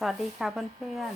สวัสดีค่ะเพื่อน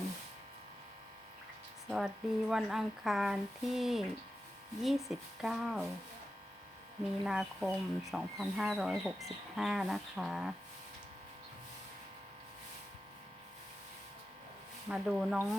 ๆ สวัสดีวันอังคารที่ 29 มีนาคม 2565 นะคะ มาดูน้อง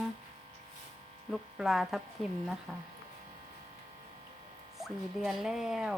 ลูกปลาทับทิมนะคะ สี่เดือนแล้ว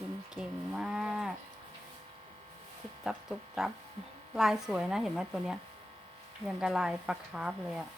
กินเก่งมากทุบตับทุบตับ ลายสวยนะเห็นไหมตัวเนี้ย ยังกับลายปลาคาร์ฟเลยอะ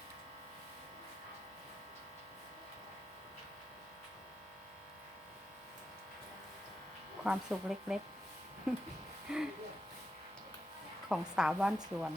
ความสุขเล็กๆ ของสาวบ้านสวน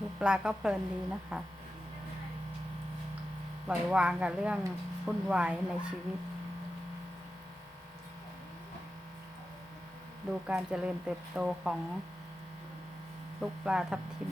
ลูกปลาก็เพลินดีนะคะ ปล่อยวางกับเรื่องวุ่นวายในชีวิต ดูการเจริญเติบโตของลูกปลาทับทิม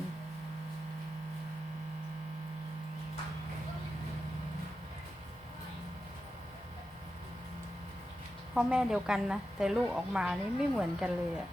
พ่อแม่เดียวกันนะ แต่ลูกออกมานี่ไม่เหมือนกันเลยอะ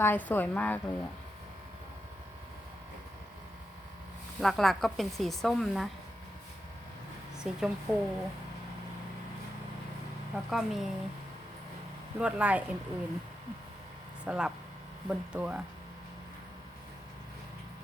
ลายสวยมากเลยอะหลักๆกก็เป็นสีส้มนะ สีชมพู แล้วก็มีลวดลายอื่นๆ สลับบนตัว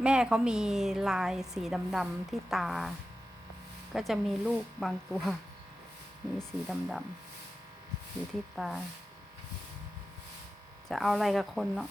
แม่เขามีลายสีดำๆที่ตา ก็จะมีลูกบางตัว มีสีดำๆอยู่ที่ตา จะเอาอะไรกับคนเนาะ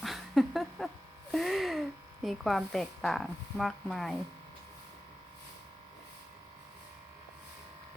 มีความแตกต่างมากมาย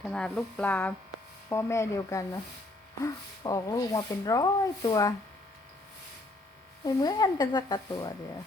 ขนาดลูกปลาพ่อแม่เดียวกันนะออกลูกมาเป็นร้อยตัวไม่เหมือนกันสักกะตัวเดียว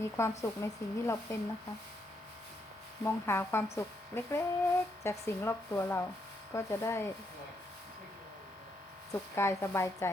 มีความสุขในสิ่งที่เราเป็นนะคะ มองหาความสุขเล็กๆ จากสิ่งรอบตัวเรา ก็จะได้สุขกายสบายใจ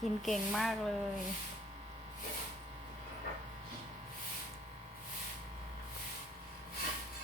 กินเก่งมากเลย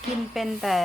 กินเป็นแต่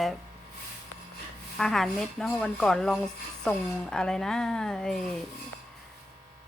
อาหารเม็ดนะวันก่อนลองส่งอะไรนะไอ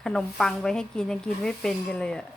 ขนมปังไปให้กินยังกินไม่เป็นกันเลยอะ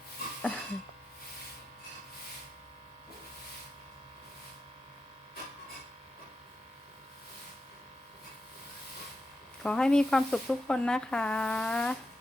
ขอให้มีความสุขทุกคนนะคะ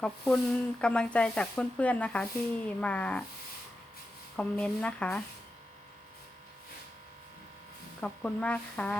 ขอบคุณกำลังใจจากเพื่อนๆนะคะ ที่มาคอมเมนต์นะคะ ขอบคุณมากค่ะ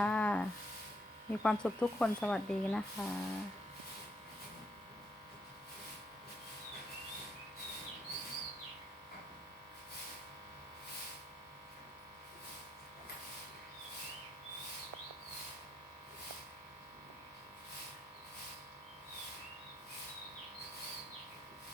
มีความสุขทุกคนสวัสดีนะคะ